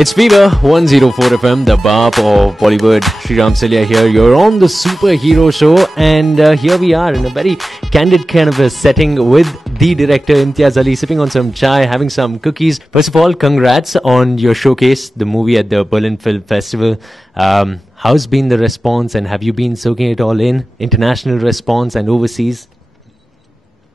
It's Fever 104 FM, the Baap of Bollywood. Sriram Sullia here. You're on the superhero show, and uh, here we are in a very candid kind of a setting with the director Imtiaz Ali, sipping on some chai, having some cookies. First of all, congrats on your showcase, the movie at the Berlin Film Festival. Um, how's been the response, and have you been soaking it all in? International response and overseas?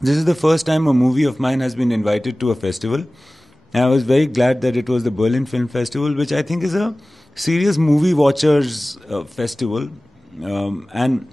This is the first time a movie of mine has been invited to a festival. And I was very glad that it was the Berlin Film Festival, which I think is a serious movie watchers uh, festival. Um, and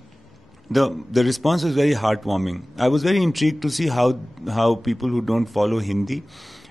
the the response was very heartwarming. I was very intrigued to see how how people who don't follow Hindi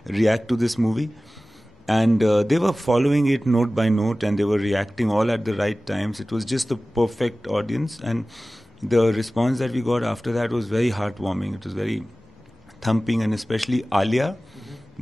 react to this movie, and uh, they were following it note by note, and they were reacting all at the right times. It was just the perfect audience, and the response that we got after that was very heartwarming. It was very thumping, and especially Alia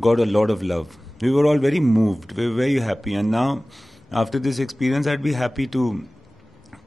got a lot of love. We were all very moved. We were very happy. And now, after this experience, I'd be happy to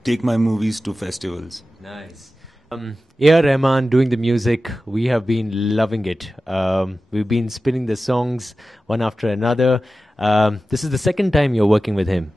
take my movies to festivals. Nice. Um, A.R. Rahman doing the music, we have been loving it. Um, we've been spinning the songs one after another. Um, this is the second time you're working with him.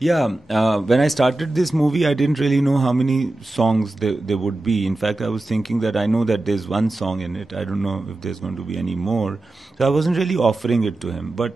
Yeah, uh, when I started this movie, I didn't really know how many songs there, there would be. In fact, I was thinking that I know that there's one song in it. I don't know if there's going to be any more. So I wasn't really offering it to him. But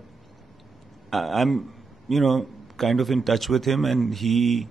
I, I'm, you know, kind of in touch with him, and he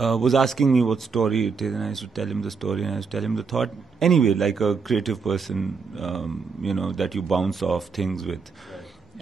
uh, was asking me what story it is, and I used to tell him the story, and I used to tell him the thought. Anyway, like a creative person, um, you know, that you bounce off things with.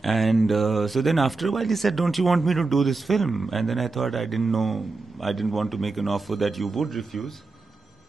And uh, so then after a while he said, "Don't you want me to do this film?" And then I thought I didn't know, I didn't want to make an offer that you would refuse.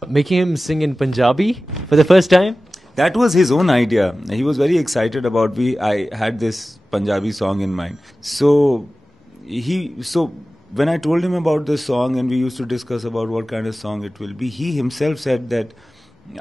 Making him sing in Punjabi for the first time? That was his own idea. He was very excited about we. I had this Punjabi song in mind. So he so when I told him about the song and we used to discuss about what kind of song it will be, he himself said that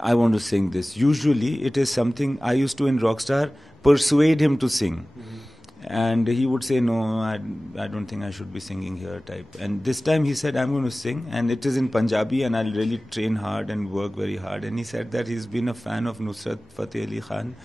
I want to sing this. Usually it is something I used to in Rockstar persuade him to sing. Mm-hmm. And he would say, No, I, I don't think I should be singing here, type. And this time he said, I'm going to sing, and it is in Punjabi, and I'll really train hard and work very hard. And he said that he's been a fan of Nusrat Fateh Ali Khan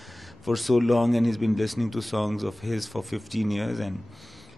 for so long, and he's been listening to songs of his for 15 years. And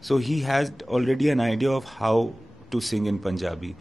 so he has already an idea of how to sing in Punjabi.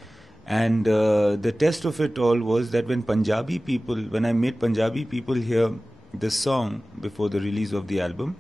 And uh, the test of it all was that when Punjabi people, when I made Punjabi people hear the song before the release of the album,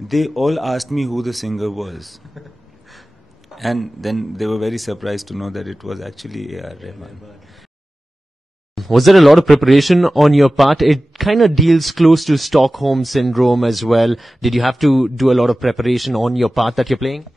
they all asked me who the singer was. and then they were very surprised to know that it was actually A.R. Rahman. Was there a lot of preparation on your part? It kind of deals close to Stockholm syndrome as well. Did you have to do a lot of preparation on your part that you're playing?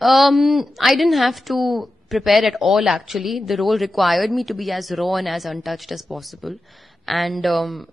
Um, I didn't have to prepare at all actually. The role required me to be as raw and as untouched as possible. And um,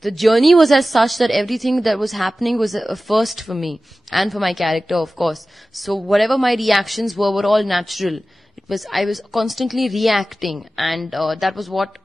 the journey was as such that everything that was happening was a, first for me and for my character, of course. So whatever my reactions were, were all natural. It was I was constantly reacting, and uh, that was what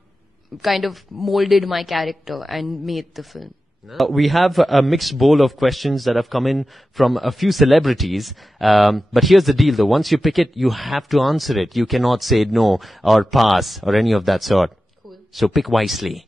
kind of molded my character and made the film. Uh, we have a mixed bowl of questions that have come in from a few celebrities. Um, but here's the deal though. Once you pick it, you have to answer it. You cannot say no or pass or any of that sort. Cool. So pick wisely.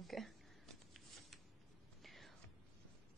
Okay.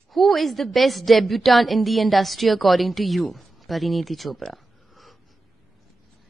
Who is the best debutant in the industry according to you, Parineeti Chopra?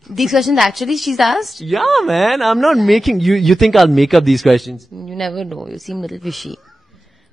These questions actually she's asked? Yeah, man. I'm not making you. You think I'll make up these questions? You never know. You seem a little fishy.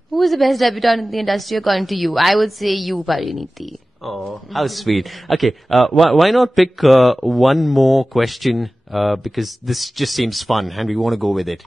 Who is the best debutant in the industry according to you? I would say you, Parineeti. Oh, how sweet. Okay, uh, why, why not pick uh, one more question uh, because this just seems fun and we want to go with it.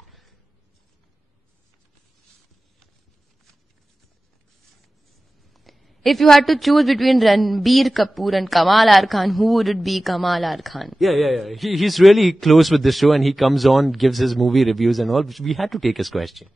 If you had to choose between Ranbir Kapoor and Kamal R Khan, who would it be? Kamal R Khan. Yeah, yeah, yeah. He, he's really close with the show, and he comes on, gives his movie reviews and all. We had to take his question.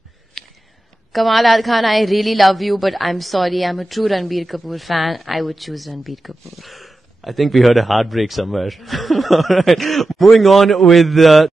Kamal R Khan, I really love you, but I'm sorry, I'm a true Ranbir Kapoor fan. I would choose Ranbir Kapoor. I think we heard a heartbreak somewhere. all right. Moving on with uh,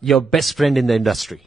your best friend in the industry.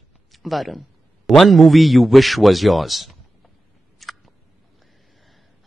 Varun. One movie you wish was yours.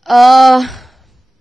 Uh,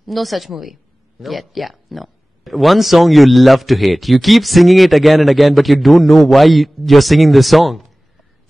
no such movie. No? Yet, yeah, no. One song you love to hate. You keep singing it again and again, but you don't know why you, are singing the song.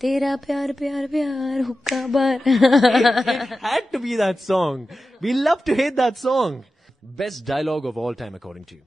तेरा प्यार प्यार प्यार हुक्का बार it had to be that song. We love to hate that song. Best dialogue of all time, according to you.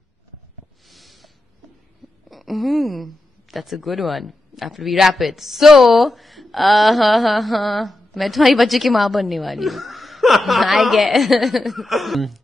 That's a good one. After we wrap it. So, uh, मैं तुम्हारी बच्चे की माँ बनने वाली हूँ. I get.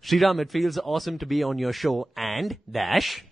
Sriram, it feels awesome to be on your show and dash.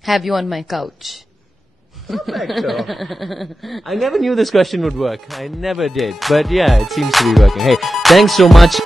Have you on my couch? I never knew this question would work. I never did. But yeah, it seems to be working. Hey, thanks so much.